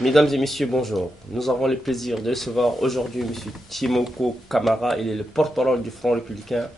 Mesdames et messieurs, bonjour. Nous avons le plaisir de recevoir aujourd'hui M. Timoko Kamara. Il est le porte-parole du Front républicain,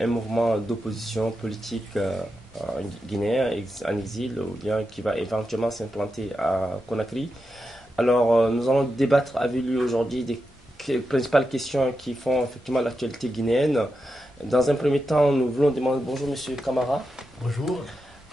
un mouvement d'opposition politique euh, guinéen en exil ou bien qui va éventuellement s'implanter à Conakry. Alors, euh, nous allons débattre avec lui aujourd'hui des principales questions qui font effectivement l'actualité guinéenne. Dans un premier temps, nous voulons demander bonjour M. Kamara. Bonjour.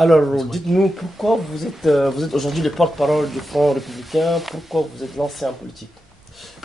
Alors, dites-nous pourquoi vous êtes, euh, vous êtes aujourd'hui le porte-parole du Front républicain, pourquoi vous êtes lancé en politique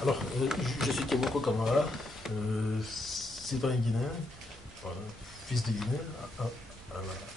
Alors, euh, je suis Kemoko Kamara, euh, citoyen guinéen, fils de Guinée,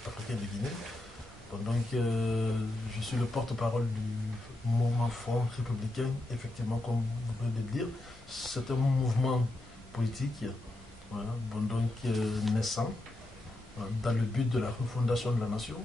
africain de Guinée. donc, je suis le porte-parole du mouvement Front républicain, effectivement, comme vous venez de le dire. C'est un mouvement politique, donc naissant dans le but de la refondation de la nation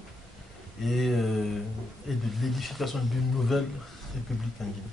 et, euh, et de l'édification d'une nouvelle république en Guinée.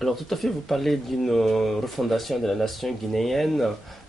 Alors tout à fait, vous parlez d'une euh, refondation de la nation guinéenne.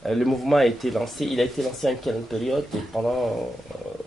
Euh, le mouvement a été lancé, il a été lancé en quelle période et pendant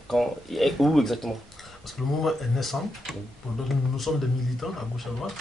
quand et où exactement? Parce que le mouvement est naissant. Nous sommes des militants à gauche à droite.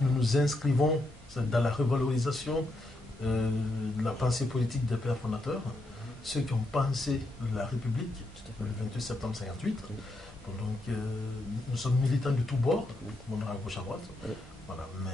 Nous nous inscrivons dans la revalorisation de la pensée politique des pères fondateurs ceux qui ont pensé la République, le 28 septembre 1958. Donc, euh, nous sommes militants de tous bords, à gauche à droite. Voilà. Mais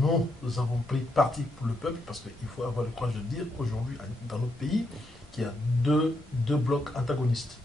nous avons pris parti pour le peuple parce qu'il faut avoir le courage de dire aujourd'hui, dans notre pays, qu'il y a deux, deux blocs antagonistes.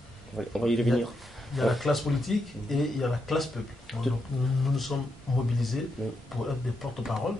On va y revenir. Il y a, la classe politique et il y a la classe peuple. Donc, nous nous sommes mobilisés pour être des porte-parole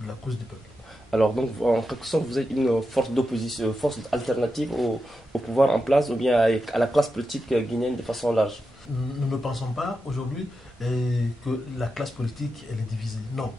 de la cause du peuple. Alors, donc, en quelque sorte, vous êtes une force d'opposition, force alternative au, pouvoir en place ou bien à, la classe politique guinéenne de façon large? Nous ne pensons pas aujourd'hui eh, que la classe politique, elle est divisée. Non.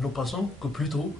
Nous pensons que plutôt,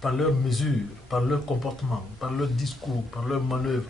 par leurs mesures, par leur comportement, par leur discours, par leurs manœuvres,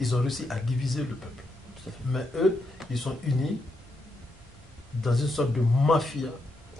ils ont réussi à diviser le peuple. Mais eux, ils sont unis dans une sorte de mafia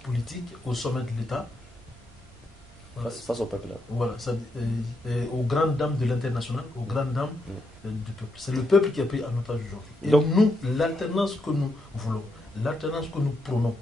politique au sommet de l'État face, au peuple. Voilà, ça, aux grandes dames de l'international, aux grandes dames mm. euh, du peuple. C'est le peuple qui a pris en otage aujourd'hui. Et Donc, nous, l'alternance que nous voulons, l'alternance que nous prenons,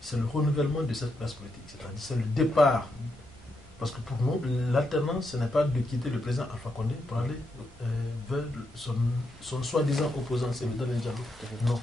c'est le renouvellement de cette classe politique. C'est-à-dire, c'est le départ. Parce que pour nous, l'alternance, ce n'est pas de quitter le président Alpha Condé pour aller euh, vers son, son soi-disant opposant, c'est le Diallo. Non.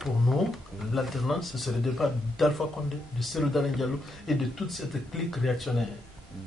Pour nous, l'alternance, c'est le départ d'Alpha Condé, de Seydou Diallo et de toute cette clique réactionnaire.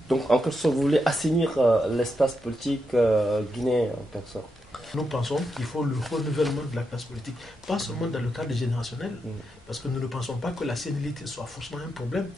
Donc, en quelque sorte, vous voulez assainir euh, l'espace politique euh, guinéen, en quelque sorte Nous pensons qu'il faut le renouvellement de la classe politique, pas seulement dans le cadre générationnel, mm. parce que nous ne pensons pas que la sénilité soit forcément un problème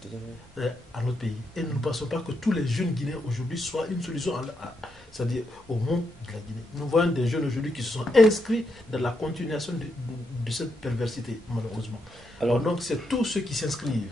euh, à notre pays. Et nous ne pensons pas que tous les jeunes Guinéens aujourd'hui soient une solution à c'est-à-dire au monde de la Guinée. Nous voyons des jeunes aujourd'hui qui se sont inscrits dans la continuation de, cette perversité, malheureusement. Alors donc, c'est tous ceux qui s'inscrivent,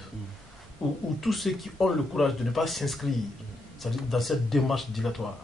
ou, tous ceux qui ont le courage de ne pas s'inscrire, c'est-à-dire dans cette démarche dilatoire,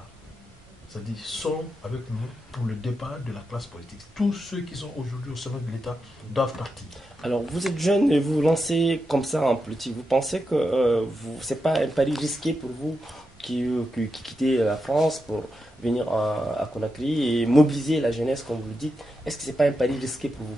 c'est-à-dire sont avec nous pour le départ de la classe politique. Tous ceux qui sont aujourd'hui au sommet de l'État doivent partir. Alors, vous êtes jeune et vous vous lancez comme ça en politique. Vous pensez que euh, ce n'est pas un pari risqué pour vous qui, qui, qui la France pour venir à, Conakry et mobiliser la jeunesse, comme vous le dites. Est-ce que ce n'est pas un pari risqué pour vous?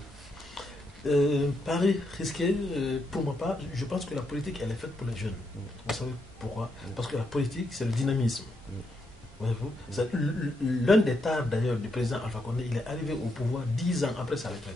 Euh, Pari risqué, euh, pour moi pas. Je pense que la politique, elle est faite pour les jeunes. Mm. Vous savez pourquoi? Mm. Parce que la politique, c'est le dynamisme. Mm. Voyez-vous? L'un des tares d'ailleurs du président Alpha Condé, il est arrivé au pouvoir dix ans après sa retraite.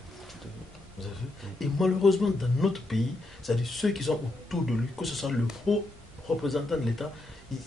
Vous avez vu? Et malheureusement, dans notre pays, c'est-à-dire ceux qui sont autour de lui, que ce soit le haut représentant de l'État,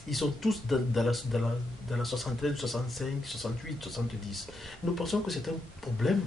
ils, sont tous dans, la, dans, la, dans la 73, 65, 68, 70. Nous pensons que c'est un problème.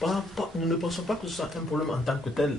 Pas, pas, nous ne pensons pas que ce soit un problème en tant que tel,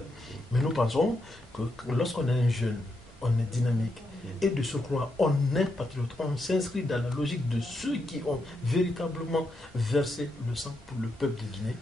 mais nous pensons que lorsqu'on est un jeune, on est dynamique, et de surcroît, on est patriote, on s'inscrit dans la logique de ceux qui ont véritablement versé le sang pour le peuple de Guinée.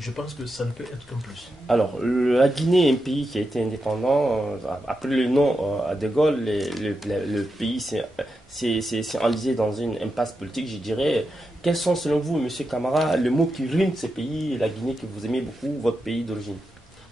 Je pense que ça ne peut être qu'un plus. Alors, la Guinée est un pays qui a été indépendant. Euh, après le nom euh, à De Gaulle, le, pays s'est enlisé dans une impasse politique, je dirais. Quels sont, selon vous, M. Camara, les mots qui ruinent ce pays, la Guinée que vous aimez beaucoup, votre pays d'origine?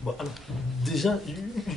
Bon, alors, déjà,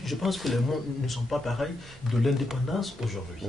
je pense que les mots ne sont pas pareils de l'indépendance aujourd'hui.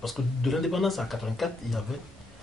Parce que de l'indépendance en 84, il y avait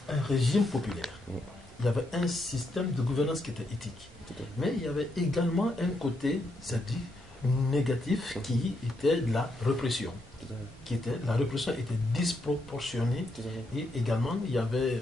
un régime populaire. Il y avait un système de gouvernance qui était éthique. Mais il y avait également un côté, c'est-à-dire négatif qui était la répression. Qui était, la répression était disproportionnée et également il y avait,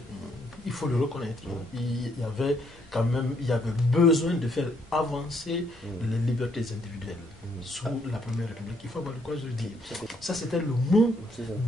il faut le reconnaître, il y avait quand même, il y avait besoin de faire avancer les libertés individuelles sous la Première République. Il faut avoir le courage de le dire. Ça, c'était le mot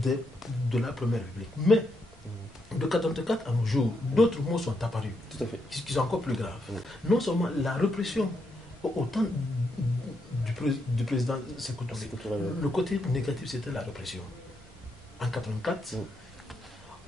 de, de la Première République. Mais de 84 à nos jours, d'autres mots sont apparus, Tout à fait. qui sont encore plus graves. Non seulement la répression, autant du, du président Sékou le côté négatif c'était la répression. En 84,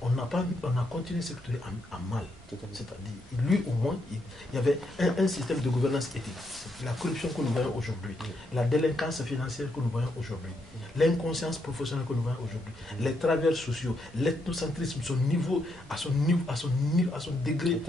on a, pas, on a continué ce en, en mal. C'est-à-dire, lui au moins, il, y avait un, système de gouvernance éthique. La corruption que nous voyons aujourd'hui, la délinquance financière que nous voyons aujourd'hui, l'inconscience professionnelle que nous voyons aujourd'hui, les travers sociaux, l'ethnocentrisme, son niveau, à son niveau, à son niveau, à son degré,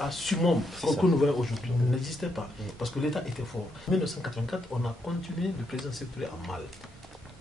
à summum que nous voyons aujourd'hui, n'existait pas. Parce que l'État était fort. En 1984, on a continué le président sectoriel en mal.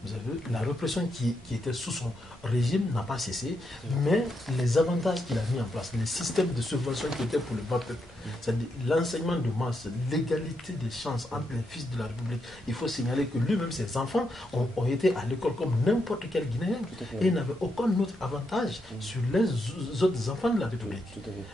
Vous avez la répression qui, qui, était sous son régime n'a pas cessé, mais les avantages qu'il a mis en place, les systèmes de subvention qui étaient pour le bas peuple, c'est-à-dire l'enseignement de masse, l'égalité des chances entre les fils de la République. Il faut signaler que lui-même, ses enfants ont, ont été à l'école comme n'importe quel Guinéen et n'avaient aucun autre avantage sur les autres enfants de la République.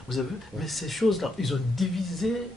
Vous avez vu? Mais ces choses-là, ils ont divisé,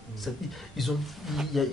ils ont, il y a,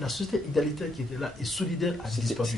la société égalitaire qui était là et solidaire a disparu.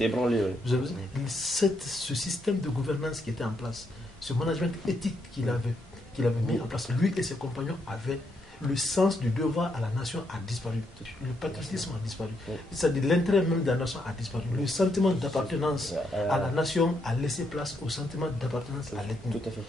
Vous avez vu? Cette, ce système de gouvernance qui était en place, ce management éthique qu'il avait, qu'il avait mis en place, lui et ses compagnons avaient le sens du devoir à la nation a disparu. Le patriotisme a disparu. C'est-à-dire l'intérêt même de la nation a disparu. Le sentiment d'appartenance à la nation a laissé place au sentiment d'appartenance à l'ethnie. Tout à fait.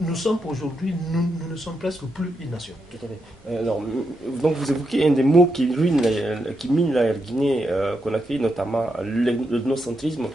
Nous, sommes aujourd'hui, nous, ne sommes presque plus une nation. Tout à fait. Euh, alors, donc vous évoquez un des mots qui ruine, qui mine la Guinée euh, qu'on a fait, notamment l'ethnocentrisme.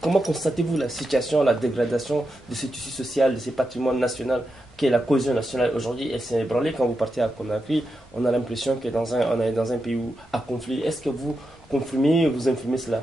Comment constatez-vous la situation, la dégradation de ce tissu social, de ces patrimoines nationaux qui est la cohésion nationale aujourd'hui, elle s'est ébranlée. Quand vous partez à Conakry, on a l'impression qu'on est dans un, on est dans un pays où, à conflit. Est-ce que vous confirmez, vous infirmez cela?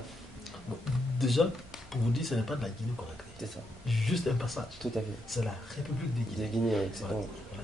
Déjà, pour vous dire, ce n'est pas de la Guinée-Conakry. C'est ça. Juste un passage. Tout à fait. C'est la République des Guinée. Guinée,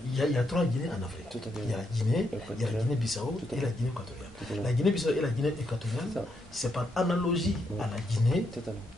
il, y a, il y, a, trois Guinées en Afrique. Tout à fait. Il y a la Guinée, il y a la Guinée-Bissau et la Guinée équatoriale. La Guinée-Bissau et la Guinée équatoriale, c'est par analogie à la Guinée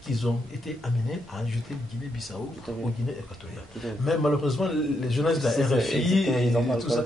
qu'ils ont été amenés à ajouter Guinée-Bissau aux Guinée équatoriale. Mais malheureusement, les journalistes de la RFI et, tout ça,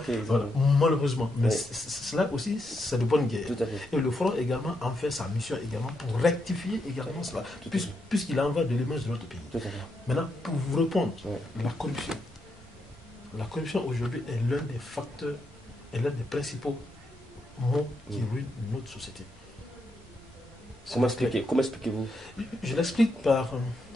malheureusement. Mais cela aussi, c'est de bonne guerre. Et le Front également en fait sa mission également pour rectifier également cela, puisqu'il en va de l'image de notre pays. Maintenant, pour vous répondre, la corruption. La corruption aujourd'hui est l'un des facteurs, est l'un des principaux mots qui ruinent notre société. Comment expliquez-vous? Expliquez Je l'explique par,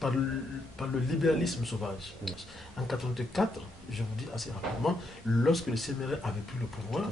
par, le, par le libéralisme sauvage. En 1984, je vous dis assez rapidement, lorsque le CMR avait pris le pouvoir,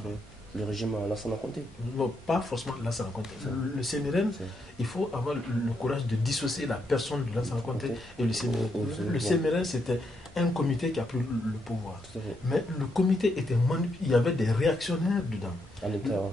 le régime Lassana Conté Non, pas forcément Lassana Conté. Le CNRN, il faut avoir le courage de dissocier la personne de Lassana Conté et le CNRN. Le CNRN, c'était un comité qui a pris le pouvoir. Mais le comité était manipulé. Il y avait des réactionnaires dedans.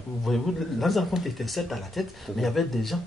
Vous voyez-vous, Lassana Conté était certes à la tête, mais il y avait des gens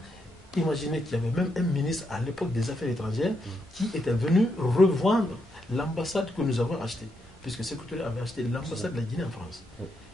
Imaginez qu'il y avait même un ministre à l'époque des Affaires étrangères mm. qui était venu revendre l'ambassade que nous avons achetée, puisque Sécurité avait acheté l'ambassade de la Guinée en France.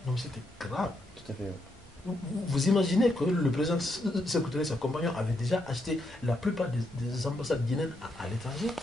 Donc c'était grave. Tout à fait. Vous, imaginez que le président Sékou ses compagnons avaient déjà acheté la plupart des, ambassades guinéennes à, l'étranger,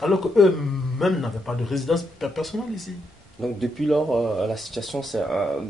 alors qu'eux-mêmes n'avaient pas de résidence personnelle ici. Donc depuis lors, euh, la situation, c'est euh,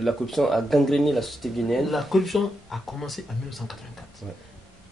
la corruption a gangréné la société guinéenne. La corruption a commencé en 1984.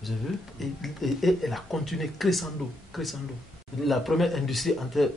Vous avez vu? Et, et, elle a continué crescendo, crescendo la première industrie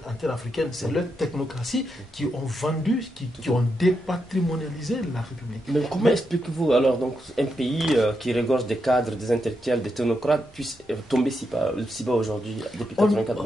interafricaine, c'est leur technocratie qui ont vendu, qui, ont dépatrimonialisé la République. Mais comment expliquez-vous alors donc un pays euh, qui regorge des cadres, des intellectuels, des technocrates puisse euh, tomber si bas, si bas aujourd'hui depuis 84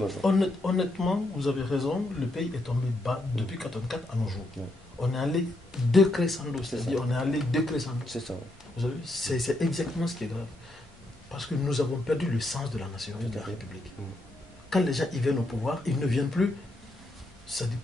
Honnêtement, vous avez raison, le pays est tombé bas depuis 84 à nos jours. On est allé décrescendo, c'est-à-dire on est allé décrescendo. C'est ça. Vous avez C'est exactement ce qui est grave. Parce que nous avons perdu le sens de la nation, de la République. Quand les gens ils viennent au pouvoir, ils ne viennent plus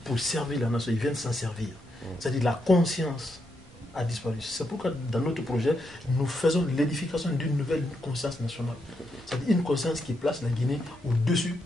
pour servir la nation, ils viennent s'en servir. Mm. C'est-à-dire la conscience a disparu. C'est pourquoi dans notre projet, nous faisons l'édification d'une nouvelle conscience nationale. C'est-à-dire une conscience qui place la Guinée au-dessus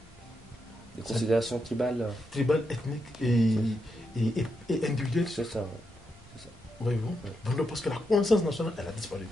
des considérations tribales. Tribales, ethniques et, et, individuelles. C'est ça. Voyez-vous? Parce que la conscience nationale, elle a disparu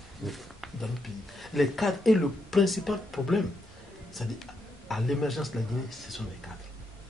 dans le pays. Les cadres est le principal problème. C'est-à-dire, à l'émergence de la Guinée, ce sont les cadres.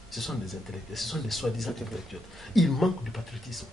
Ce sont des intellectuels, ce sont des soi-disant intellectuels. Il manque du patriotisme.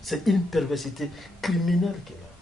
C'est une perversité criminelle qu'il a.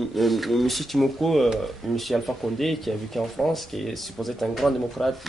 Euh, euh, monsieur Timoko, euh, Monsieur Alpha Condé, qui a vécu en France, qui est supposé être un grand démocrate,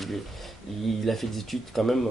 il, a fait des études quand même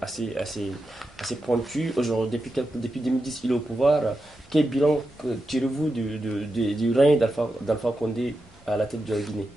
assez, assez, assez pointues. Aujourd'hui, depuis, depuis 2010, il est au pouvoir. Quel bilan tirez-vous du, du, règne d'Alpha Condé à la tête de la Guinée?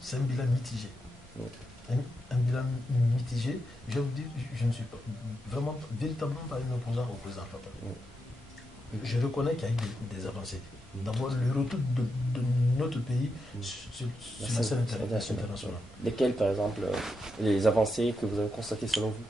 C'est un bilan mitigé. Un, bilan mitigé. Je vous dis, je, ne suis pas vraiment, véritablement pas un opposant au président Condé. Je reconnais qu'il y a eu des avancées d'abord le retour de, notre pays sur, la scène internationale. Lesquelles, par exemple, euh, les avancées que vous avez constatées selon vous?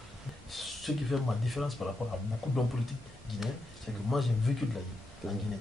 Ce qui fait ma différence par rapport à beaucoup d'hommes politiques guinéens, c'est que moi j'ai vécu de la Guinée, en Guinée.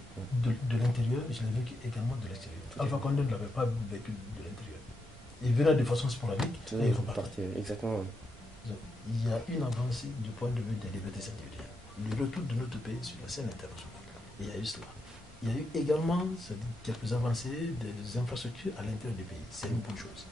De, l'intérieur, je l'ai vécu également de l'extérieur. Alpha Condé ne l'avait pas vécu de l'intérieur. Il venait de façon sporadique et il repartait. Exactement. il y a une avancée du point de vue des libertés individuelles. Le retour de notre pays sur la scène internationale. Il y a eu cela. Il y a eu également quelques avancées des infrastructures à l'intérieur du pays. C'est une bonne chose.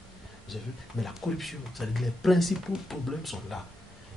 Vous avez vu? Mais la corruption, c'est-à-dire les principaux problèmes sont là.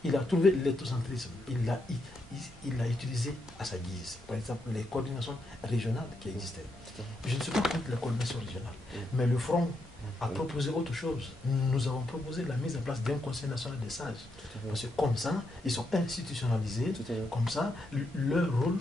Il a trouvé l'éthocentrisme, il l'a il, il utilisé à sa guise. Par exemple, les coordinations régionales qui existaient. Je ne suis pas contre les coordinations régionales, mais le Front a proposé autre chose. Nous avons proposé la mise en place d'un conseil national des sages. Parce que comme ça, ils sont institutionnalisés, comme ça, leur rôle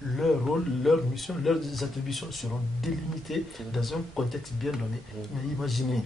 leur rôle, leur mission, leurs attributions seront délimitées dans un contexte bien donné. Mais imaginez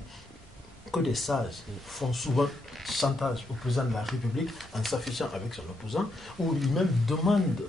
que des sages font souvent chantage au président de la République en s'affichant avec son opposant, ou lui-même demande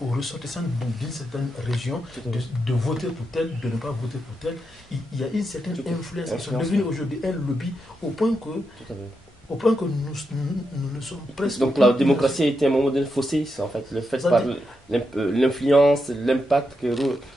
aux ressortissants d'une certaine région de, voter pour tel, de ne pas voter pour tel. Il, y a une certaine influence. Ils sont devenus aujourd'hui un lobby au point que au point que nous, nous, ne sommes presque. Donc la démocratie a été un moment de fossé, en fait, le fait par euh, l'influence, l'impact que,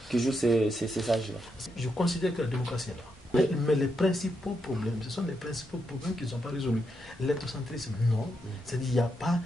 que jouent ces, ces, sages-là. Je considère que la démocratie est là. Mais, les principaux problèmes, ce sont les principaux problèmes qui ne sont pas résolus. L'ethocentrisme, non. C'est-à-dire qu'il n'y a pas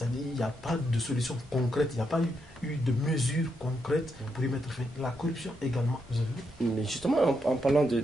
il n'y a pas de solution concrète, il n'y a pas eu de mesures concrètes pour y mettre fin. La corruption également, vous avez vu Mais justement, en, parlant de,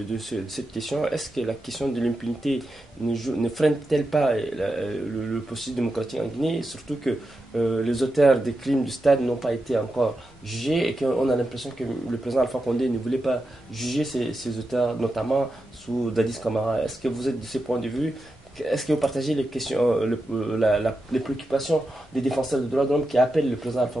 cette question, est-ce que la question de l'impunité ne, ne freine-t-elle pas euh, le, processus démocratique en Guinée Surtout que euh, les auteurs des crimes du stade n'ont pas été encore jugés et qu'on a l'impression que le président Alpha Condé ne voulait pas juger ces auteurs, notamment sous Dadis Kamara. Est-ce que vous êtes de ce point de vue est-ce que vous partagez les, questions, euh, euh, les préoccupations des défenseurs des droits de l'homme qui appellent le président Alpha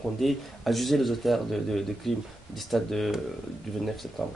Condé à juger les auteurs de, crimes du stade du 29 septembre?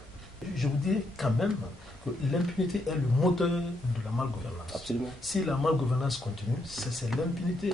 Je vous dis quand même que l'impunité est le moteur de la malgouvernance. Absolument. Si la malgouvernance continue, c'est l'impunité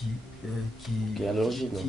qui, euh, qui, qui,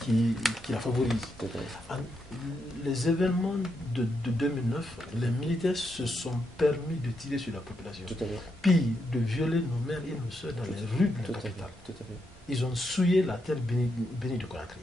qui, qui, la favorise. Les événements de, de, 2009, les militaires se sont permis de tirer sur la population. Puis de violer nos mères et nos soeurs dans les rues de la capitale. Ils ont souillé la terre bénie, de Conakry.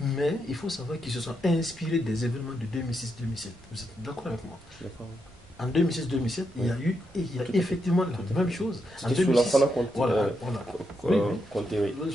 Mais il faut savoir qu'ils se sont inspirés des événements de 2006-2007. Vous êtes d'accord avec moi? En 2006-2007, il y a eu il y a effectivement la même chose. En 2006, voilà,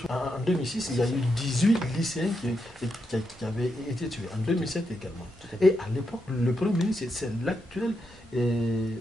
En 2006, il y a eu 18 lycéens qui, qui, avaient été tués. En 2007 également. Et à l'époque, le Premier ministre, c'est l'actuel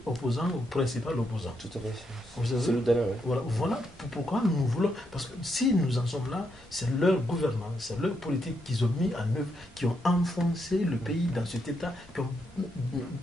opposant au principal opposant. Tout à fait. C'est le Voilà, voilà pourquoi nous voulons. Parce que si nous en sommes là, c'est leur gouvernance, c'est leur politique qu'ils ont mis en œuvre, qui ont enfoncé le pays dans cet état, qui ont,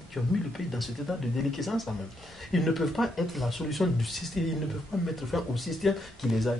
qui ont mis le pays dans cet état de déliquescence quand même. Ils ne peuvent pas être la solution du système, ils ne peuvent pas mettre fin au système qui les a,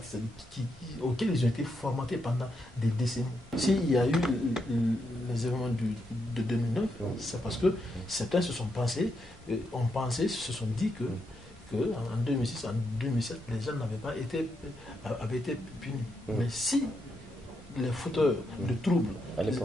qui, auquel ils ont été formatés pendant des décennies. S'il y a eu les événements de 2009, c'est parce que certains se sont passés on pensait, se sont dit que, que en 2006, en 2007, les gens n'avaient pas été, euh, avaient été punis. Mais si les fauteurs de troubles,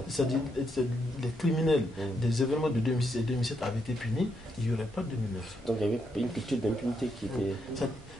c'est-à-dire les criminels des événements de 2006 et 2007 avaient été punis, il n'y aurait pas de 2009. Donc il y avait une culture d'impunité qui était...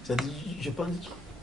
C'est-à-dire, je pense,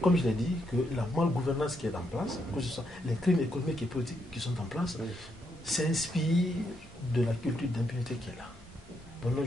comme je l'ai dit, que la malgouvernance qui est en place, que ce soit les crimes économiques et politiques qui sont en place, s'inspire de la culture d'impunité qui est là.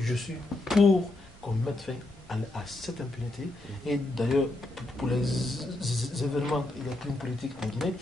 Je suis pour qu'on mette fin à, cette impunité. Et d'ailleurs, pour les événements et les crimes politiques en Guinée,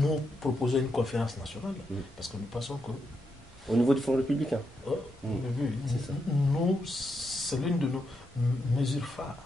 nous proposons une conférence nationale, parce que nous pensons que... Au niveau du Front républicain oh, Nous, c'est l'une de nos mesures phares.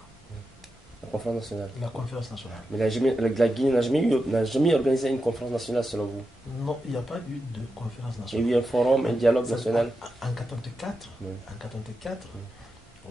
La conférence nationale. La conférence nationale. Mais la, Guinée n'a jamais, jamais, organisé une conférence nationale selon vous? Non, il n'y a pas eu de conférence nationale. Il y a eu un forum, un dialogue national En 1984, en 84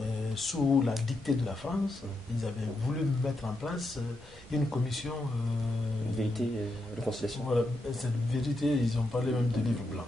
euh, sous la dictée de la France, ils avaient voulu mettre en place euh, une commission. Euh, vérité et réconciliation. Voilà, cette vérité, ils ont parlé même de livre blanc.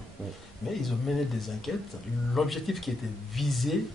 Mais ils ont mené des enquêtes. L'objectif qui était visé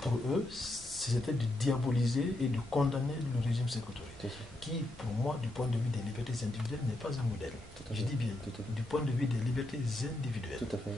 pour eux, c'était de diaboliser et de condamner le régime sécuritaire, qui, pour moi, du point de vue des libertés individuelles, n'est pas un modèle. Je dis bien, du point de vue des libertés individuelles. Tout à fait.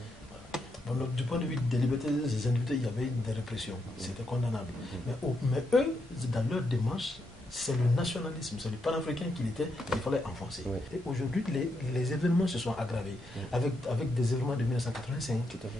Du point de vue des libertés individuelles, il y avait des répressions. C'était condamnable. Mais, mais, eux, dans leur démarche, c'est le nationalisme, c'est le panafricain qu'il était, il fallait enfoncer. Et aujourd'hui, les, les, événements se sont aggravés avec, avec des événements de 1985. Tout à fait.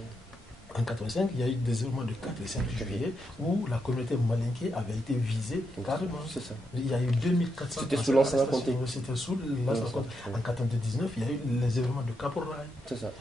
En 1985, il y a eu des événements de 4 et 5 juillet où la communauté malinquée avait été visée carrément. Ça. Il y a eu 2400 C'était sous l'ancien comté. C'était sous l'ancien comté. En 1999, il y a eu les événements de Caporal. C'est ça.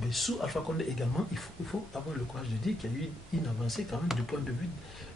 Mais sous Alpha Condé également, il faut, il faut avoir le courage de dire qu'il y a eu une avancée quand même du point de vue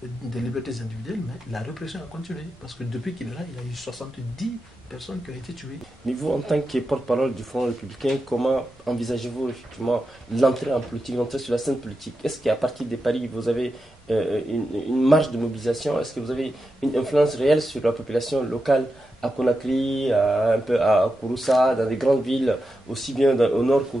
des libertés individuelles, mais la répression a continué. Parce que depuis qu'il est là, il y a eu 70 personnes qui ont été tuées. Mais vous, en tant que porte-parole du Front républicain, comment envisagez-vous effectivement l'entrée en politique, l'entrée sur la scène politique? Est-ce qu'à partir de Paris, vous avez euh, une, marge de mobilisation? Est-ce que vous avez une influence réelle sur la population locale? À Conakry, à, un peu à Kouroussa, dans des grandes villes, aussi bien au nord qu'au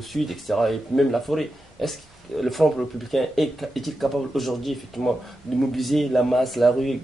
sud, etc., et même la forêt Est-ce que le Front républicain est-il capable aujourd'hui, effectivement, de mobiliser la masse, la rue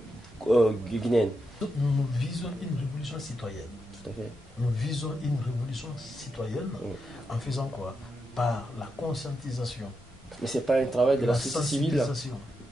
euh, guinéenne? Nous visons une révolution citoyenne. Tout à fait. Nous visons une révolution citoyenne en faisant quoi? Par la conscientisation. Mais ce n'est pas un travail de la, société civile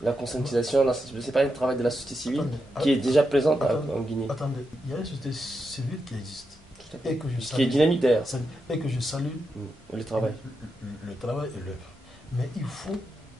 La conscientisation, n'est pas un travail de la société civile qui est déjà présente en Guinée. Attendez, il y a une société civile qui existe. Et que je salue, qui est dynamique d'ailleurs. Et que je salue le travail. Le, travail et l'œuvre. Mais il faut,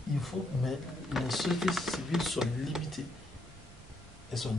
il faut, mais les sociétés civiles sont limitées elles sont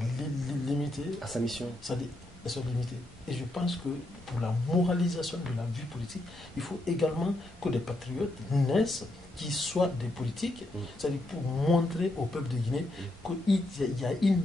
limitées. À sa mission. elles sont limitées. Et je pense que pour la moralisation de la vie politique, il faut également que des patriotes naissent qui soient des politiques, mm. c'est-à-dire pour montrer au peuple de Guinée mm. qu'il y a une,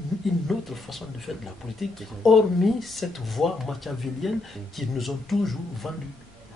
autre façon de faire de la politique, mm. hormis cette voie machiavélienne qu'ils nous ont toujours vendue.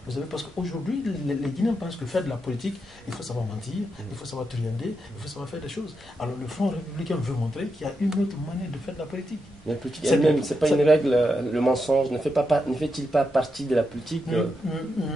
Vous savez, parce qu'aujourd'hui, les, Guinéens pensent que faire de la politique, il faut savoir mentir, il faut savoir triander, il faut savoir faire des choses. Alors le Front républicain veut montrer qu'il y a une autre manière de faire de la politique. La politique elle-même, ce n'est pas une règle, le mensonge ne fait pas, ne fait-il pas partie de la politique euh,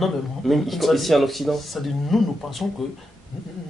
Non, mais même ici en Occident? C'est-à-dire, nous, nous pensons que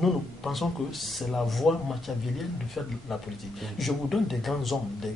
nous, nous pensons que c'est la voie machiavélienne de faire de la politique. Je vous donne des grands hommes, des,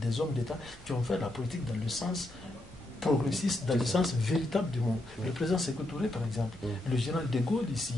des hommes d'État qui ont fait de la politique dans le sens progressiste dans le sens véritable du mot. Le président Sékou Touré, par exemple, le général de Gaulle ici,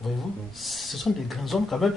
voyez-vous, ce sont des grands hommes quand même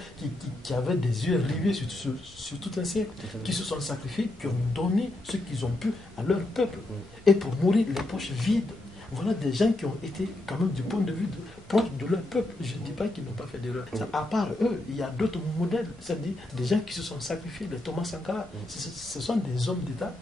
qui, avaient des yeux rivés sur, sur, tout un siècle, qui se sont sacrifiés, qui ont donné ce qu'ils ont pu à leur peuple, et pour mourir les poches vides. Voilà des gens qui ont été quand même du point de vue de, proche de leur peuple. Je ne dis pas qu'ils n'ont pas fait d'erreur. À part eux, il y a d'autres modèles, c'est-à-dire des gens qui se sont sacrifiés, les Thomas Sankara. Ce sont des hommes d'État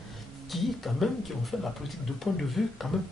qui, quand même, qui ont fait la politique de point de vue quand même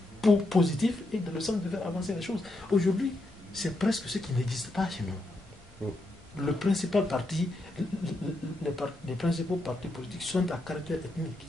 positif et dans le sens de faire avancer les choses. Aujourd'hui, c'est presque ce qui n'existe pas chez nous. Le principal parti, les, principaux partis politiques sont à caractère ethnique.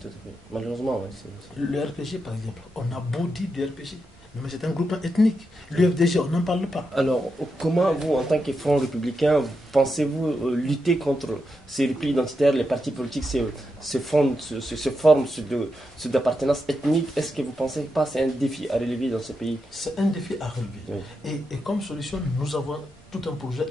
Malheureusement, oui. Le RPG, par exemple, on a beau dire du RPG, mais c'est un groupe ethnique. L'UFDG, on n'en parle pas. Alors, comment vous, en tant que Front républicain, pensez-vous euh, lutter contre ces replis identitaires Les partis politiques se, se, fondent, se, forment sur de, d'appartenance ethnique? Est-ce que vous ne pensez pas que c'est un défi à relever dans ce pays? C'est un défi à relever. Et, et, comme solution, nous avons tout un projet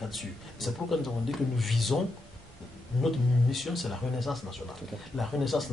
là-dessus. C'est pourquoi nous avons dit que nous visons notre mission, c'est la renaissance nationale. La renaissance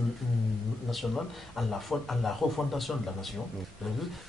nationale à la, à la refondation de la nation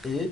et euh,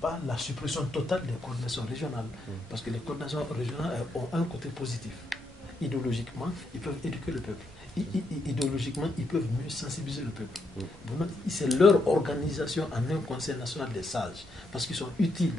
pas la suppression totale des coordinations régionales. Parce que les coordinations régionales ont un côté positif. Idéologiquement, ils peuvent éduquer le peuple. Idéologiquement, ils peuvent mieux sensibiliser le peuple. C'est leur organisation en un conseil national des sages, parce qu'ils sont utiles.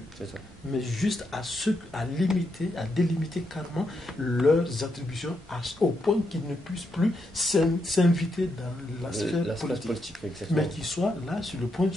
Mais juste à ceux, à limiter, à délimiter carrément leurs attributions au point qu'ils ne puissent plus s'inviter dans la sphère politique, mais qu'ils soient là sur le point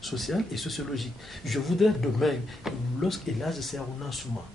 social et sociologique. Je voudrais demain, lorsqu'Elias Serrouna Souma,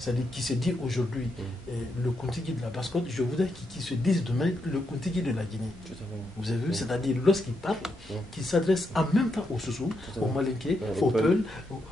c'est-à-dire qui se dit aujourd'hui mm. euh, le Kontiki de la Basse-Côte, je voudrais qu'il se dise demain le Kontiki de la Guinée. Vous avez vu mm. C'est-à-dire lorsqu'il parle, mm. qu'il s'adresse en même temps aux Soussou, aux Malinké, aux Peul,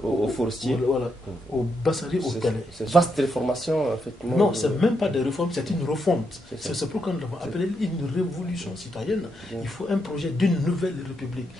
aux Forestiers, aux Bassari, aux Calais. C'est vaste réformation, effectivement. Non, c'est même pas des réformes, c'est une refonte. C'est pourquoi nous l'avons appelé une révolution citoyenne. Il faut un projet d'une nouvelle république.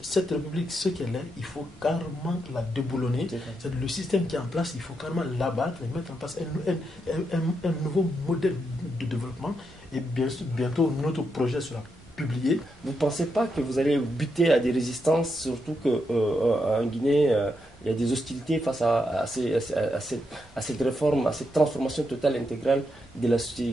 Cette république, ce qu'elle est, il faut carrément la déboulonner. C'est le système qui est en place, il faut carrément l'abattre mettre en place un, nouveau modèle de développement. Et bien, bientôt, notre projet sera publié. Vous ne pensez pas que vous allez buter à des résistances, surtout qu'en euh, Guinée, euh, il y a des hostilités face à, ces, à, cette, à, cette, réforme, à cette transformation totale intégrale de la société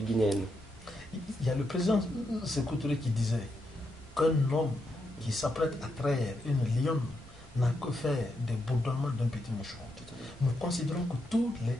guinéenne? Il y a le président Sekou qui disait qu'un homme qui s'apprête à traire une lionne n'a que faire des bourdonnements d'un petit moucheron nous considérons que tous les,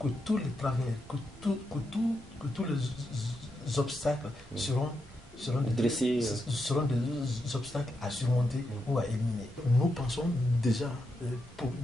que tous les travers, que, tout, que, tout, que tous les obstacles seront seront des, euh. seront des obstacles à surmonter ou à éliminer. Nous pensons déjà, euh,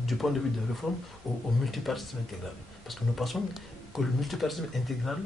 du point de vue de la réforme, au, au multipartisme intégral. Parce que nous pensons que le multipartisme intégral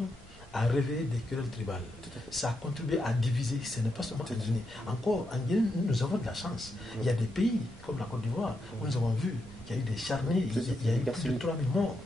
a réveillé des querelles tribales. Ça a contribué à diviser. Ce n'est pas seulement en Guinée. Encore, en Guinée, nous avons de la chance. Il y a des pays, comme la Côte d'Ivoire, où nous avons vu il y a eu des charniers, il y a, eu plus de 3000 morts.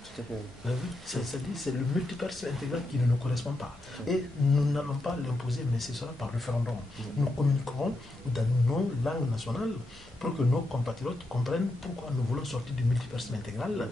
C'est le multipartisme intégral qui ne nous correspond pas. Et nous n'allons pas l'imposer, mais ce sera par référendum. Nous communiquerons dans nos langues nationales pour que nos compatriotes comprennent pourquoi nous voulons sortir du multipartisme intégral.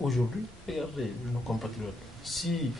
Aujourd'hui, regardez nos compatriotes, si,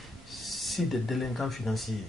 si des délinquants financiers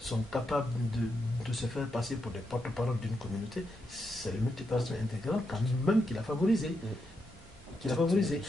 sont capables de, se faire passer pour des porte-parole d'une communauté, c'est le multipartisme intégral quand même qui l'a favorisé qui l'a favorisé.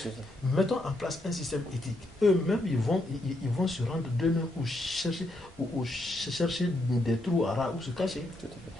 Mettons en place un système éthique. Eux-mêmes, ils vont, ils, vont se rendre d'eux-mêmes ou chercher, ou, chercher des trous à rats ou se cacher.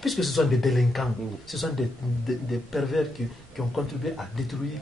Puisque ce sont des délinquants, ce sont des, des, pervers qui, qui, ont contribué à détruire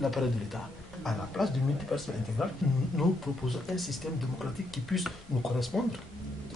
l'appareil de l'État. À la place du multipartisme intégral, nous proposons un système démocratique qui puisse nous correspondre.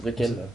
Lequel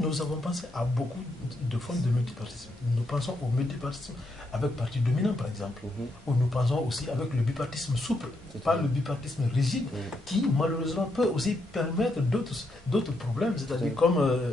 nous avons pensé à beaucoup de formes de multipartisme. Nous pensons au multipartisme avec parti dominant, par exemple. Mhm. Ou nous pensons aussi avec le bipartisme souple, pas le bipartisme rigide, mhm. qui malheureusement peut aussi permettre d'autres problèmes, c'est-à-dire comme euh,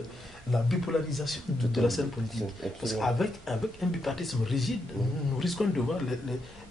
la bipolarisation de, la scène politique. Parce qu'avec avec un bipartisme rigide, mhm. nous risquons de voir les,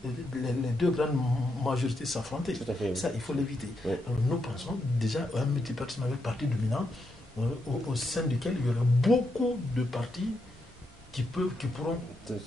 les, deux grandes majorités s'affronter. Ça, il faut l'éviter. Nous pensons déjà à un multipartisme avec parti dominant au, au, sein duquel il y aura beaucoup de partis qui, peuvent, qui pourront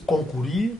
concourir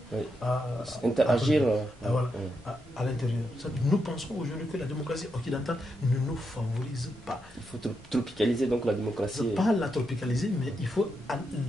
à, interagir à, l'intérieur. Nous pensons aujourd'hui que la démocratie occidentale ne nous favorise pas. Il faut tropicaliser donc la démocratie. Pas la tropicaliser, mais il faut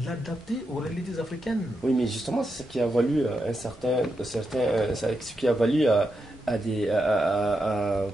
l'adapter aux réalités africaines. Oui, mais justement, c'est ce qui a valu un certain, certain euh, ce qui a valu à, des, à,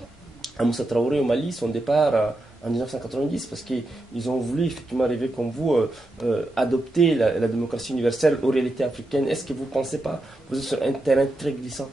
à Moussa Traoré au Mali son départ en 1990 parce qu'ils ont voulu effectivement arriver comme vous euh, euh, adopter la, démocratie universelle aux réalités africaines. Est-ce que vous ne pensez pas vous êtes sur un terrain très glissant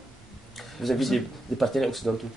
Vous avez des, partenaires occidentaux?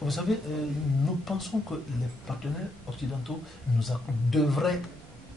Vous savez, euh, nous pensons que les partenaires occidentaux nous devraient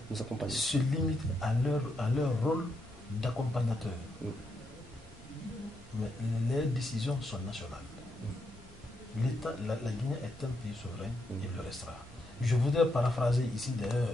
nous accompagner. se limiter à leur, à leur rôle d'accompagnateur. Mais les décisions sont nationales. L'État, la, Guinée est un pays souverain, il le restera. Je voudrais paraphraser ici d'ailleurs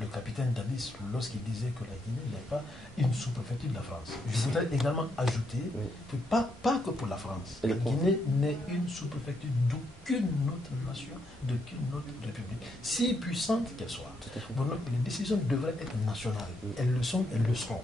le capitaine Davis lorsqu'il disait que la Guinée n'est pas une sous-préfecture de la France. Je voudrais également ajouter que pas, pas que pour la France, la Guinée n'est une sous-préfecture d'aucune autre nation, d'aucune autre république, si puissante qu'elle soit. Donc les décisions devraient être nationales. Elles le sont, elles le seront.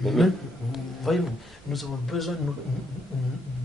Mais, voyez-vous, nous avons besoin,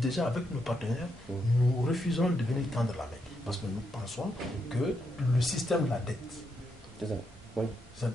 déjà avec nos partenaires, nous refusons de venir tendre la main. Parce que nous pensons que le système de la dette,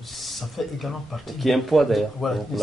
ça, fait également partie. Qui est un poids d'ailleurs.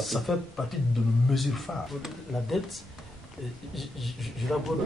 ça fait partie de nos mesures phares. La dette, euh, je, l'aborde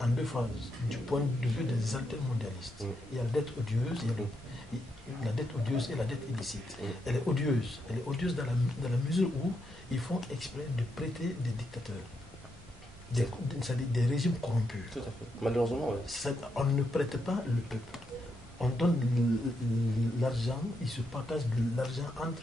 en deux phases, du point de vue des altermondialistes. Il y a la dette odieuse, il y a la dette odieuse et la dette illicite. Elle est odieuse. Elle est odieuse dans la, dans la mesure où ils font exprès de prêter des dictateurs, des, des régimes corrompus. Tout à fait. Malheureusement, oui. On ne prête pas le peuple. On donne l'argent, ils se partagent l'argent entre.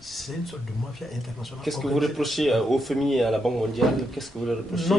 C'est une sorte de mafia internationale. Qu'est-ce que vous reprochez euh, au FMI et à la Banque mondiale Qu'est-ce que vous leur reprochez Non,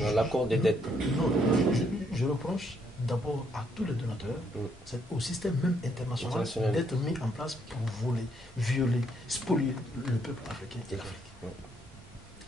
dans, l'accord des dettes? Non, je, je reproche d'abord à tous les donateurs, Mm. c'est au système même international, International. d'être mis en place pour voler, violer, spolier le peuple africain et l'Afrique.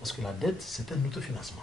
Parce que la dette, c'est un autofinancement.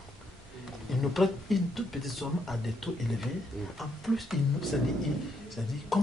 Ils nous prêtent une toute petite somme à des taux élevés. En plus, ils nous, c'est-à-dire,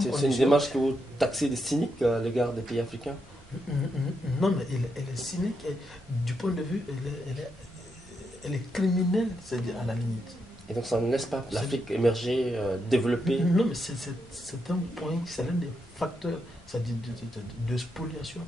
C'est c'est une démarche que vous taxez de cynique à l'égard des pays africains? Non, mais elle, elle est cynique et du point de vue, elle est, elle est, elle est criminelle, c'est-à-dire à la limite. Et donc ça ne laisse pas l'Afrique émerger, euh, développer Non, mais c'est- un point, c'est l'un des facteurs de- de- de spoliation,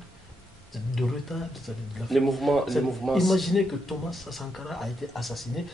de retard de les mouvements. Les C'est- mouvements Imaginez que Thomas Sankara a été assassiné.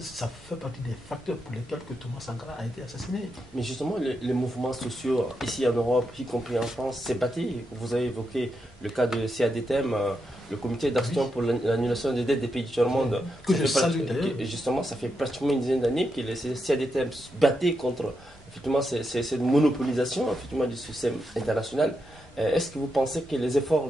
ça fait partie des facteurs pour lesquels que Thomas Sankara a été assassiné. Mais justement, les, les mouvements sociaux ici en Europe, y compris en France, s'est bâti. Vous avez évoqué le cas de CADTM, euh, le comité d'action Oui. pour l'an- l'annulation des dettes des pays du tiers-monde. Que Ça je salue que- Justement, ça fait pratiquement une dizaine d'années que les CADTM se battaient contre effectivement, cette monopolisation effectivement, du système international. Euh, Est-ce que vous pensez que les efforts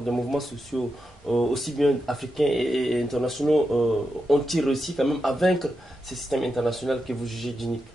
des mouvements sociaux, euh, aussi bien africains et, internationaux, euh, ont-ils réussi quand même à vaincre ces systèmes internationaux que vous jugez d'uniques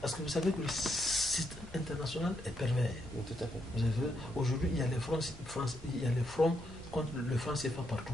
Parce que vous savez que le système international est pervers? Oui, Tout à fait. Vous avez vu, Aujourd'hui, il y a les fronts, France- il y a les fronts contre le franc CFA partout.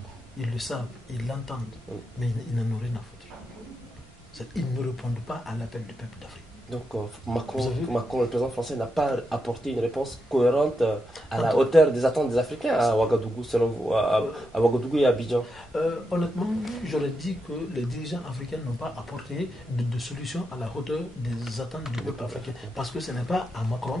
Ils le savent, ils l'entendent, Oui. mais ils, n'en ont rien à foutre. Ils ne répondent pas à l'appel du peuple d'Afrique. Donc euh, Macron, Macron, le président français, n'a pas apporté une réponse cohérente euh, à la hauteur des attentes des Africains à Ouagadougou, selon vous, à, à- Ouagadougou et à Abidjan. Euh, honnêtement, j'aurais dit que les dirigeants africains n'ont pas apporté de, de solution à la hauteur des attentes du peuple africain. Parce que ce n'est pas à Macron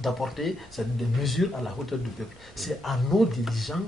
d'apporter des mesures à la hauteur du peuple. C'est à nos dirigeants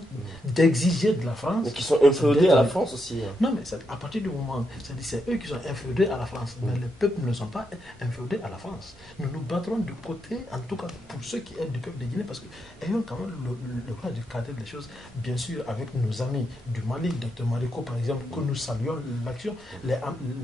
d'exiger de la France. Mais qui sont inféodés à la France aussi. hein. Non, mais à partir du moment, c'est eux qui sont inféodés à la France, mais les peuples ne sont pas inféodés à la France. Nous nous battrons du côté, en tout cas pour ceux qui aiment du peuple de Guinée, parce que ayons quand même le, le, le courage de cadrer les choses, bien sûr, avec nos amis du Mali, Dr Mariko par exemple, que nous saluons l'action, les,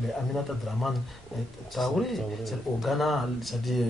les Aminata Draman euh, Traoré, au Ghana, c'est-à-dire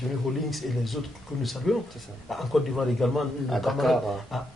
Johnny Hollings et les autres que nous saluons. En Côte d'Ivoire également, le À Dakar,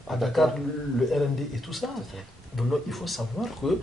à, Dakar, le RND et tout ça. Donc, il faut savoir que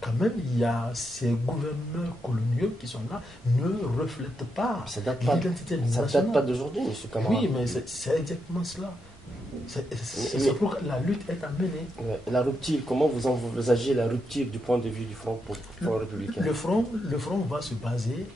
quand même, il y a ces gouverneurs coloniaux qui sont là, ne reflètent pas l'identité ça nationale. date pas d'aujourd'hui, M. Camara. Oui, mais c'est exactement cela. C'est pourquoi la lutte est amenée. Ouais, La rupture, comment vous envisagez la rupture du point de vue du Front, pour- Front républicain? Le front, le front va se baser,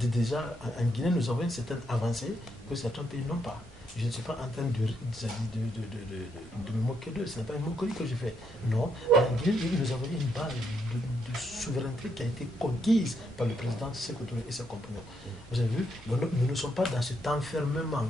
de- déjà en Guinée, nous avons une certaine avancée que certains pays n'ont pas. Je ne suis pas en train de, de, de, de, me moquer d'eux, ce n'est pas une moquerie que je fais. Non, nous avons une base de, souveraineté qui a été conquise par le président Touré et ses compagnons. Vous avez vu, nous, ne- sommes pas dans cet enfermement.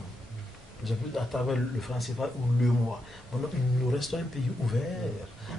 Vous avez vu, à travers le franc CFA ou le mois. Nous restons un pays ouvert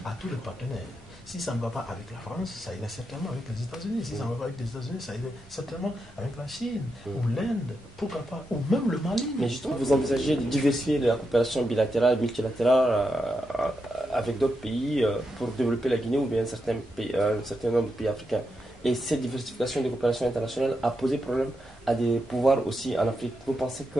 à tous les partenaires. Si ça ne va pas avec la France, ça ira certainement avec les États-Unis. Si ça ne va pas avec les États-Unis, ça ira certainement avec la Chine ou l'Inde, pourquoi pas, ou même le Mali. Mais justement, vous envisagez de diversifier la coopération bilatérale, multilatérale euh, avec d'autres pays euh, pour développer la Guinée ou bien un certain, pays, euh, un certain nombre de pays africains. Et cette diversification des coopérations internationales a posé problème à des pouvoirs aussi en Afrique. Vous pensez que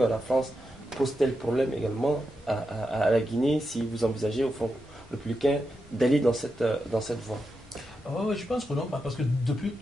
la France pose-t-elle problème également à, à- à la Guinée si vous envisagez au fond républicain d'aller dans cette, euh, dans cette voie Oh, je pense que non, parce que depuis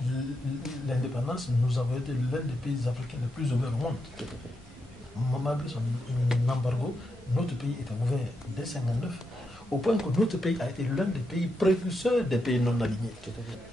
l'indépendance, nous avons été l'un des pays africains les plus ouverts au monde. Malgré son embargo, notre pays était ouvert dès 1959, au point que notre pays a été l'un des pays précurseurs des pays non alignés.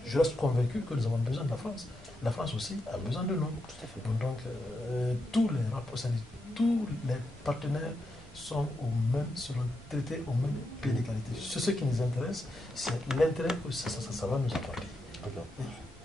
Je reste convaincu que nous avons besoin de la France. La France aussi a besoin de nous. Donc, euh, tous les tous les partenaires sont au même, seront traités au même pied d'égalité. Ce qui nous intéresse, c'est l'intérêt que ça, ça- ça- ça va nous apporter.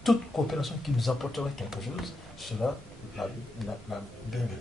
Toute coopération qui nous apportera quelque chose sera la, la- la bienvenue.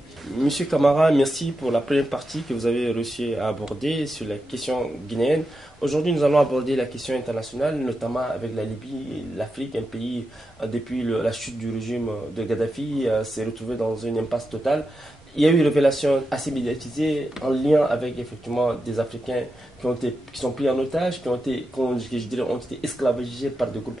Monsieur Camara, merci pour la première partie que vous avez réussi à aborder sur la question guinéenne. Aujourd'hui, nous allons aborder la question internationale, notamment avec la Libye, l'Afrique, un pays, euh, depuis la chute du régime de Gaddafi, euh, s'est retrouvé dans une impasse totale. Il y a eu une révélation assez médiatisée en lien avec effectivement des Africains qui, ont été, qui sont pris en otage, qui ont été, je dirais, ont été esclavagisés par des groupes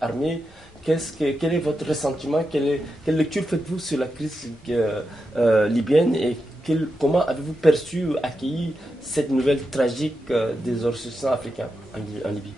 armés. Que, quel est votre ressentiment? Quelle, quelle lecture faites-vous sur la crise euh, euh, libyenne et comment avez-vous perçu ou accueilli cette nouvelle tragique euh, des ressortissants africains en, Libye?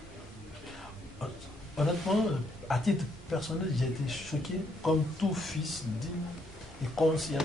Honnêtement, à titre personnel, j'ai été choqué comme tout fils digne et conscient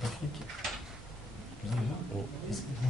d'Afrique.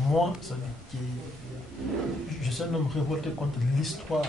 Moi, ça dit que je suis un homme révolté contre l'histoire,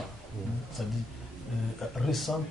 ça dit, euh, récente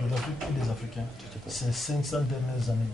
de l'Afrique et des Africains, ces 500 dernières années.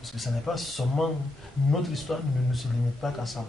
Parce que ce n'est pas seulement notre histoire ne, se limite pas qu'à ça.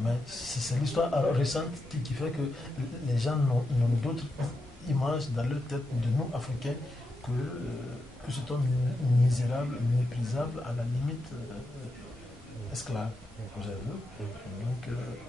Mais c'est l'histoire récente qui, fait que les gens n'ont d'autres images dans leur tête de nous, Africains, que, euh, que cet homme misérable, méprisable, à la limite euh, esclave.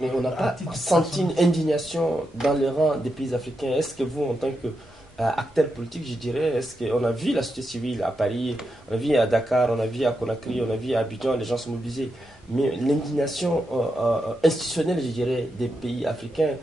Mais on n'a pas senti une indignation dans les rangs des pays africains. Est-ce que vous, en tant que euh, acteurs politiques, je dirais, est-ce qu'on a vu la société civile à Paris, on a vu à Dakar, on a vu à Conakry, on a vu à Abidjan, les gens se mobiliser. Mais l'indignation euh, euh, institutionnelle, je dirais, des pays africains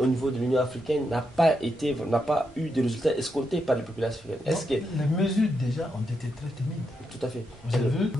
au niveau de l'Union africaine n'a pas été, n'a pas eu de résultats escomptés par les populations africaines. Est-ce que les mesures déjà ont été très timides. Tout à fait. Vous avez vu,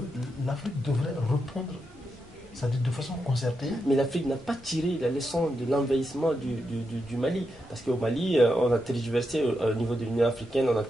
l'Afrique devrait reprendre ça de façon concertée. Mais l'Afrique n'a pas tiré la leçon de l'envahissement du, du, Mali. Parce qu'au Mali, euh, on a tergiversé au, niveau de l'Union africaine, on a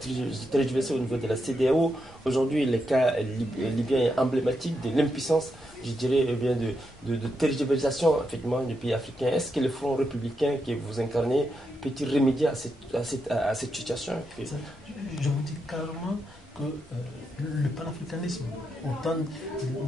tergiversé au niveau de la CDAO. Aujourd'hui, le cas libyen est emblématique de l'impuissance, je dirais, eh bien de, de, tergiversation effectivement, du pays africain. Est-ce que le Front républicain que vous incarnez peut-il remédier à cette, à cette, à cette situation? Je vous dis carrément que euh, le panafricanisme, autant,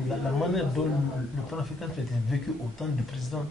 la, manière dont le panafricanisme été vécu au temps du président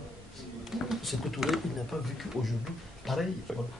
c'est que Touré, il n'a pas vécu aujourd'hui pareil.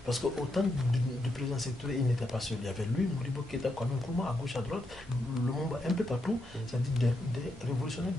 Parce qu'autant du, du président Touré, il n'était pas seul. Il y avait lui, Moribo Keta, Kwame Nkrumah, à gauche, à droite, le monde un peu partout, c'est-à-dire des, des, révolutionnaires,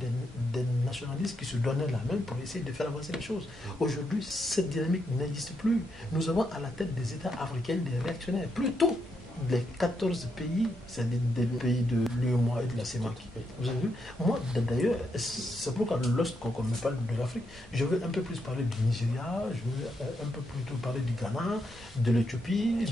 des, nationalistes qui se donnaient la main pour essayer de faire avancer les choses. Aujourd'hui, cette dynamique n'existe plus. Nous avons à la tête des États africains des réactionnaires. Plutôt, les 14 pays, c'est des, pays de l'UEMOA et de la CEMAC. Vous avez vu? Moi, d'ailleurs, c'est pourquoi lorsqu'on me parle de l'Afrique, je veux un peu plus parler du Nigeria, je veux un peu plutôt parler du Ghana, de l'Éthiopie,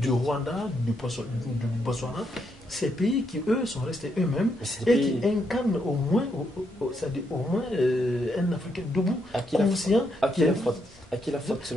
du, Rwanda, du, du Botswana. Ces pays qui, eux, sont restés eux-mêmes et qui incarnent au moins, au, c'est-à-dire au moins euh, un Africain debout, conscient. À qui, la faute, à qui la faute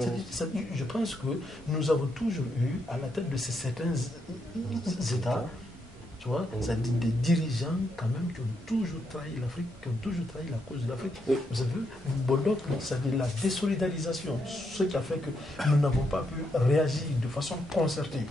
Je pense que nous avons toujours eu, à la tête de ces certains États, tu vois, c'est-à-dire des dirigeants quand même qui ont toujours trahi l'Afrique, qui ont toujours trahi la cause de l'Afrique. Vous avez vu, Bondoc, c'est-à-dire la désolidarisation, ce qui a fait que nous n'avons pas pu réagir de façon concertée.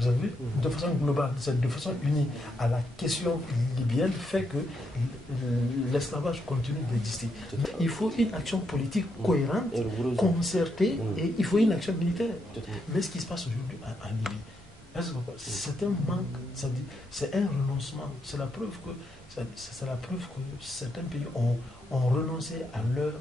Vous avez vu, de façon globale, de façon unie à la question libyenne, fait que l'esclavage continue d'exister. Il faut une action politique cohérente, concertée, et il faut une action militaire. Mais ce qui se passe aujourd'hui en Libye, c'est un manque, c'est un renoncement. C'est la preuve que c'est la preuve que certains pays ont, ont renoncé à leur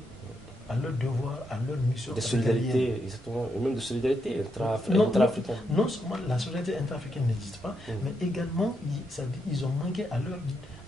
à leur devoir, à leur mission. De solidarité, exactement, même de solidarité intra-africaine. Non, seulement la solidarité intra-africaine n'existe pas, mm. mais également ils, ils, ont manqué à leur,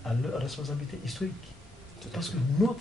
à leur responsabilité historique. Parce que notre,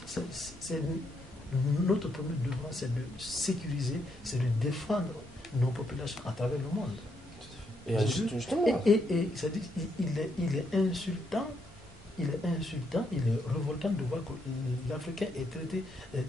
notre premier devoir, c'est de sécuriser, c'est de défendre nos populations à travers le monde. Et, et, il, est, il est insultant il est insultant, il est révoltant de voir que l'Africain est traité euh,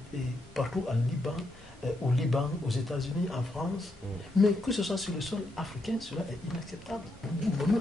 partout en Liban, euh, au Liban, aux États-Unis, en France, mm. mais que ce soit sur le sol africain, cela est inacceptable.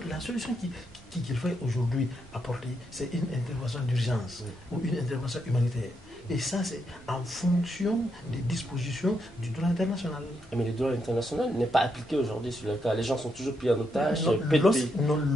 La solution qu'il qui, qui, aujourd'hui apporter, c'est une intervention d'urgence mm. ou une intervention humanitaire. Et ça, c'est en fonction des dispositions du droit international. Mais le droit international n'est pas appliqué aujourd'hui sur le cas. Les gens sont toujours pris en otage.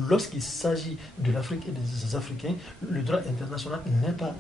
Lorsqu'il s'agit de l'Afrique et des Africains, le droit international n'est pas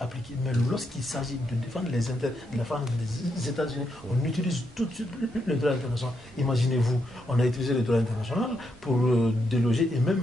appliqué. Mais lorsqu'il s'agit de défendre les intérêts de la France des États-Unis, on utilise tout de suite le droit international. Imaginez-vous, on a utilisé le droit international pour euh, déloger et même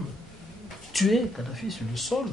tué Kadhafi sur le sol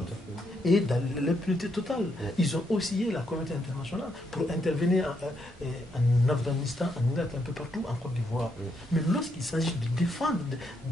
et dans l'impunité totale. Ils ont oscillé la communauté internationale pour intervenir en, en Afghanistan, en Irak, un peu partout, en Côte d'Ivoire. Mais lorsqu'il s'agit de défendre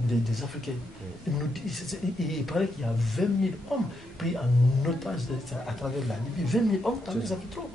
des, Africains, il, paraît qu'il y a 20 000 hommes pris en otage à travers la Libye. 20 000 hommes, ça fait trop.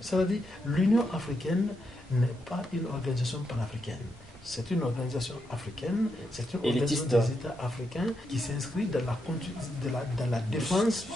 Ça veut dire l'Union africaine n'est pas une organisation panafricaine. C'est une organisation africaine, c'est une organisation des États africains qui s'inscrit dans la, dans la défense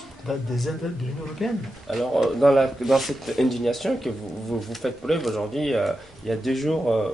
des intérêts de l'Union européenne. Alors, euh, dans, la, dans cette indignation que vous, vous, faites preuve aujourd'hui, euh, il y a deux jours, euh,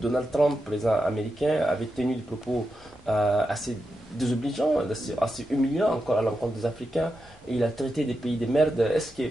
Donald Trump, président américain, avait tenu des propos assez désobligeants, assez, humiliants encore à l'encontre des Africains. il a traité des pays de merde. Est-ce que,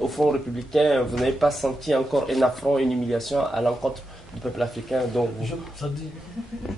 au fond républicain, vous n'avez pas senti encore un affront, une humiliation à l'encontre du peuple africain donc je,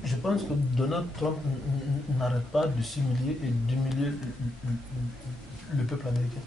je pense que Donald Trump n'arrête pas de s'humilier et d'humilier le, peuple américain.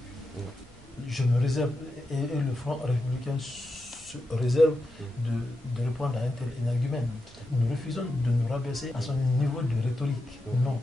Je me réserve, et, le Front républicain se réserve de, répondre à un tel énergumène. Nous refusons de nous rabaisser à son niveau de rhétorique. Non.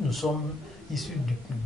Nous sommes issus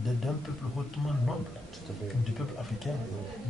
d'un peuple hautement noble, du peuple africain.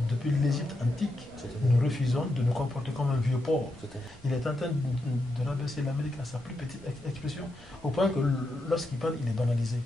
Depuis l'Égypte antique, nous refusons de nous comporter comme un vieux porc. Il est en train de, rabaisser l'Amérique à sa plus petite expression, au point que lorsqu'il parle, il est banalisé.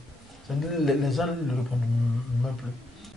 Les gens ne le répondent même plus.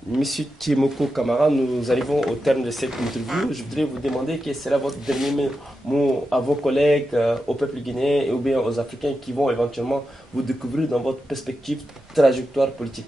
Monsieur Timoko Kamara, nous arrivons au terme de cette interview. Je voudrais vous demander quel sera votre dernier mot à vos collègues, euh, au peuple guinéen et ou bien aux Africains qui vont éventuellement vous découvrir dans votre perspective trajectoire politique.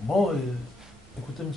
Bon, euh, écoutez, M.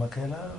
Makaela,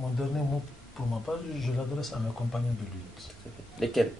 mon dernier mot pour ma part, je l'adresse à mes compagnons de lutte. Lesquels?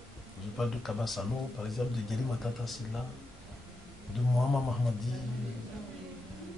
Je parle de Kabasano, par exemple, de Geri Matata Silla, de Mohamed Mahmadi,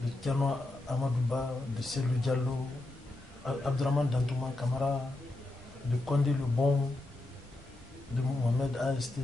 de Tiano Amadouba, de Selou Diallo, Abdraman Dantouman Kamara, de Kondé Le Bon, de Mohamed AST,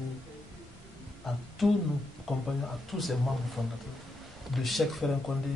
à tous nos compagnons, à tous ces membres fondateurs, de Cheikh Ferren Kondé,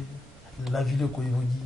Laville Koyevodi,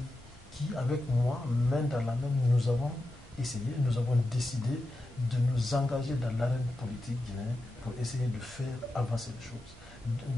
qui avec moi, main dans la main, nous avons essayé, nous avons décidé de nous engager dans l'arène politique guinéenne pour essayer de faire avancer les choses,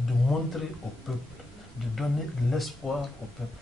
de montrer au peuple, de donner l'espoir au peuple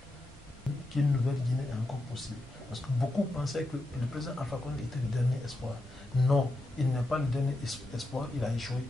qu'une nouvelle Guinée est encore possible. Parce que beaucoup pensaient que le président Alpha Condé était le dernier espoir. Non, il n'est pas le dernier espoir, il a échoué.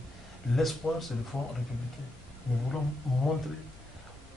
L'espoir, c'est le Front républicain. Nous voulons montrer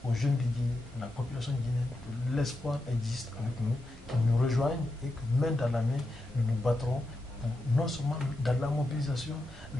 aux jeunes de Guinée, à la population guinéenne, que l'espoir existe avec nous, qu'ils nous rejoignent et que main dans la main, nous nous battrons pour non seulement dans la mobilisation,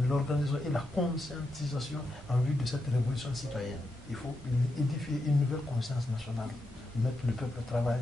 l'organisation et la conscientisation en vue de cette révolution citoyenne. Il faut édifier une nouvelle conscience nationale mettre le peuple au travail,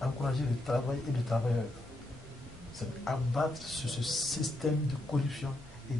encourager le travail et le travailleur. C'est abattre ce, système de corruption et,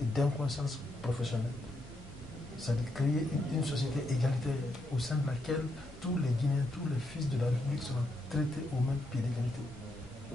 d'inconscience professionnelle. C'est de créer une, société égalitaire au sein de laquelle tous les Guinéens, tous les fils de la République seront traités au même pied d'égalité.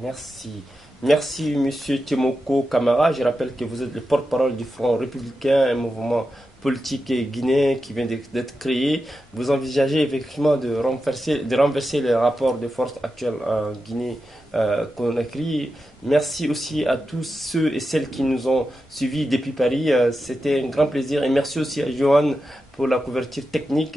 Merci. Merci, Monsieur Timoko Kamara. Je rappelle que vous êtes le porte-parole du Front républicain, un mouvement politique guinéen qui vient d'être créé, vous envisagez effectivement de renverser, de renverser les rapports de force actuels en Guinée euh, qu'on a créé. Merci aussi à tous ceux et celles qui nous ont suivis depuis Paris. Euh, c'était un grand plaisir et merci aussi à Johan pour la couverture technique,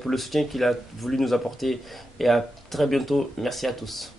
pour le soutien qu'il a voulu nous apporter. Et à très bientôt. Merci à tous.